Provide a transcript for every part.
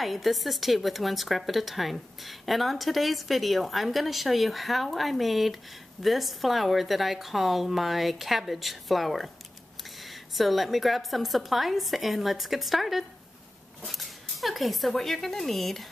Hi, this is Tee with One Scrap at a Time. And on today's video, I'm going to show you how I made this flower that I call my cabbage flower. So let me grab some supplies and let's get started. Okay, so what you're going to need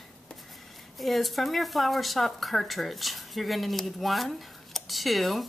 is from your Flower Shoppe cartridge, you're going to need one, two,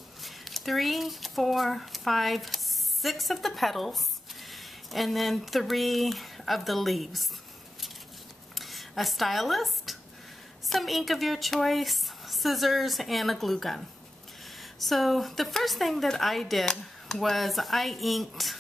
three, four, five, six of the petals, and then three of the leaves a stylist, some ink of your choice, scissors, and a glue gun. So the first thing that I did was I inked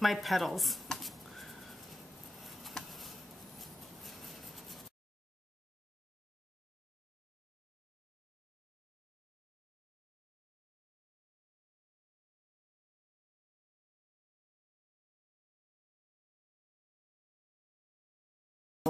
my petals.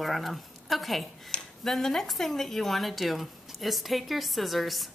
On them. Okay, then the next thing that you want to do is take your scissors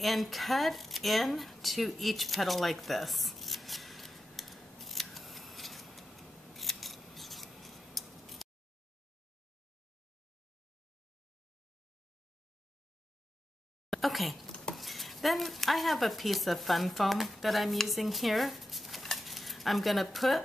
and cut into each petal like this. Okay, then I have a piece of fun foam that I'm using here. I'm going to put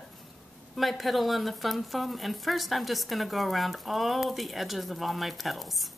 my petal on the fun foam and first I'm just going to go around all the edges of all my petals.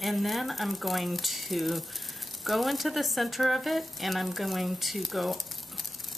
And then I'm going to go into the center of it and I'm going to go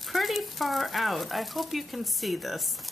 pretty far out. I hope you can see this.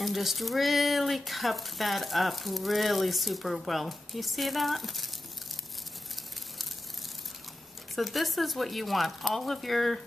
And just really cup that up really super well. You see that? So this is what you want all of your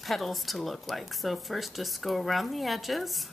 petals to look like. So first just go around the edges.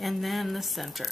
And then the center.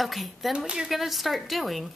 Okay, then what you're going to start doing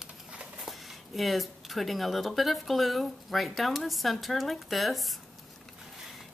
is putting a little bit of glue right down the center like this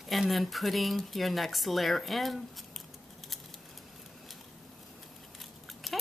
and then putting your next layer in. Okay.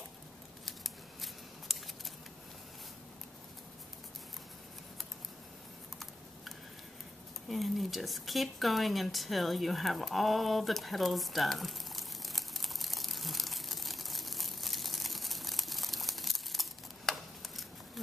And you just keep going until you have all the petals done.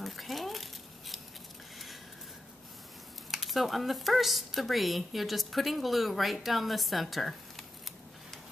Okay. So on the first three, you're just putting glue right down the center,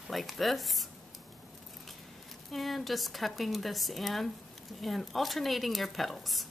like this. And just cupping this in and alternating your petals,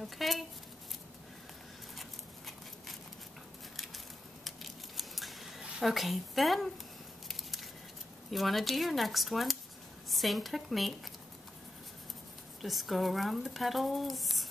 okay? Okay, then you want to do your next one. Same technique. Just go around the petals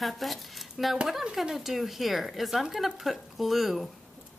cup it. Now what I'm going to do here is I'm going to put glue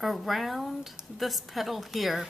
around this petal here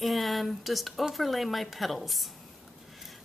and just overlay my petals.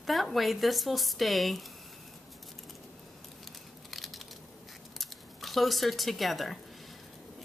That way this will stay closer together.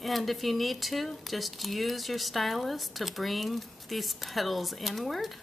And if you need to, just use your stylus to bring these petals inward.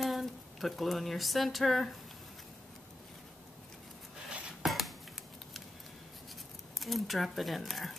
And put glue in your center. And drop it in there.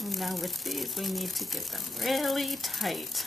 And now with these, we need to get them really tight.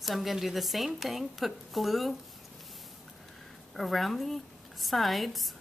So I'm going to do the same thing, put glue around the sides.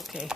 Okay.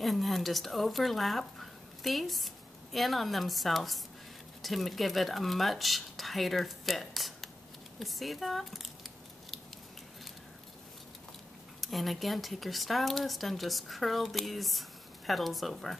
And then just overlap these in on themselves to give it a much tighter fit. You see that? And again, take your stylist and just curl these petals over.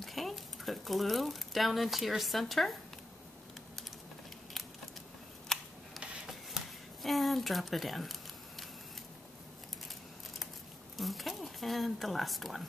Okay, put glue down into your center. And drop it in. Okay, and the last one.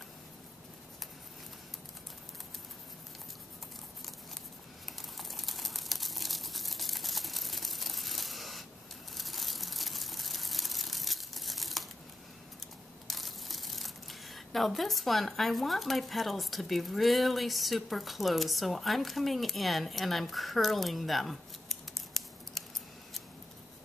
Now this one, I want my petals to be really super close, so I'm coming in and I'm curling them.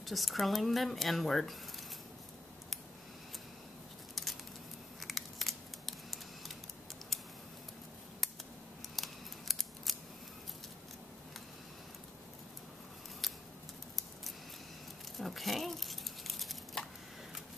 Just curling them inward. Okay,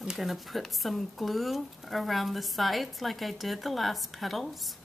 I'm going to put some glue around the sides like I did the last petals.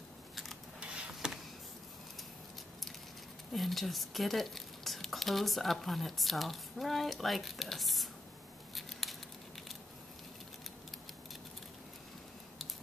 And just get it to close up on itself, right like this.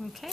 Okay.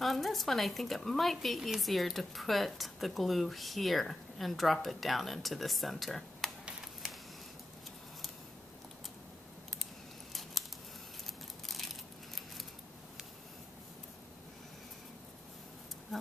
On this one, I think it might be easier to put the glue here and drop it down into the center.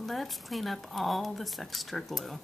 Now let's clean up all this extra glue.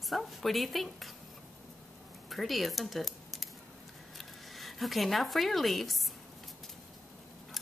So, what do you think? Pretty, isn't it? Okay, now for your leaves.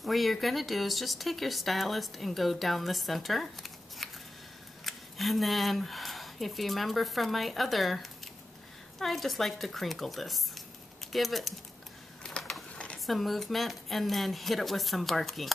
What you're going to do is just take your stylus and go down the center. And then, if you remember from my other I just like to crinkle this. Give it some movement and then hit it with some bark ink.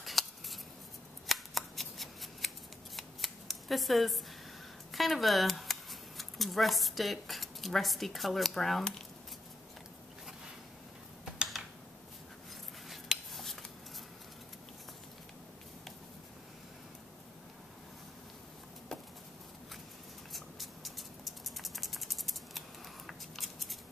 This is kind of a rustic, rusty color brown.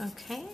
Okay,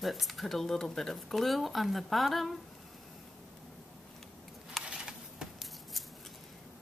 let's put a little bit of glue on the bottom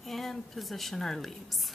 and position our leaves.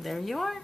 There you are.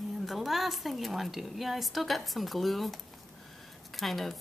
And the last thing you want to do, yeah, I still got some glue kind of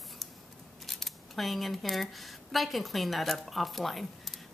playing in here, but I can clean that up offline.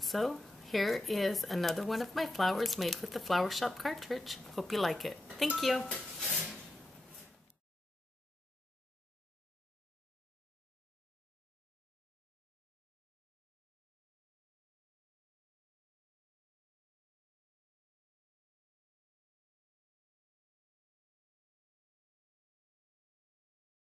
So here is another one of my flowers made with the Flower Shoppe cartridge. Hope you like it. Thank you.